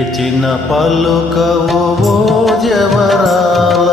పిలిచిన పలుకవు ఓ జవరాల.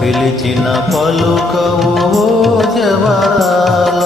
పిలిచిన పలుకవు ఓ జవరాల.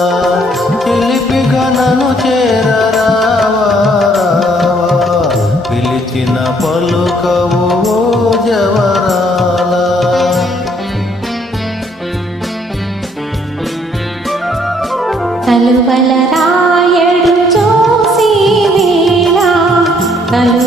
పిలిపిగా నన్ను చేరరావా పిలిచిన పలుకవు ఓ జవరాల. కలువల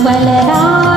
बलराम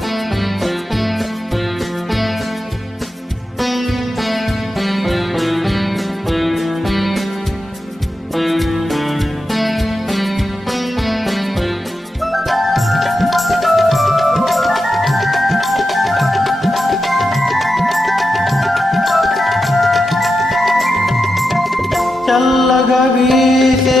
చల్లగా వీచే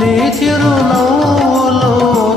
నీ చిరునవ్వులు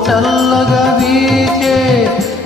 చల్లగా వీచే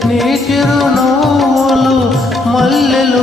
నీ చిరునవ్వులు మల్లెలు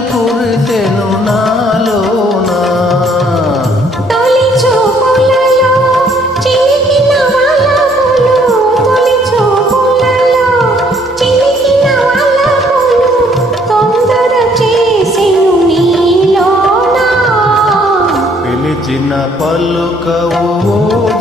చిన్న పలుకవు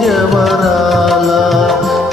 జవరాల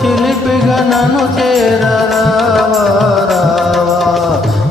చిలిపిగా నన్ను చేరరావా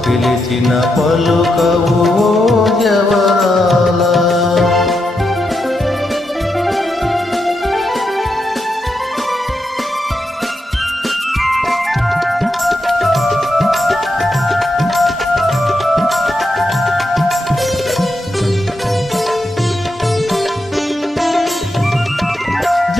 పిలిచిన పలుకవు ఓ జవరాల.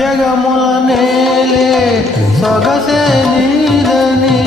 జగముల నేలే సొగసే నీదని.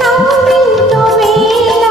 కవ్వింతు వేళ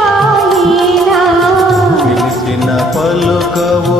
వేళ పిలిచిన పలుకవు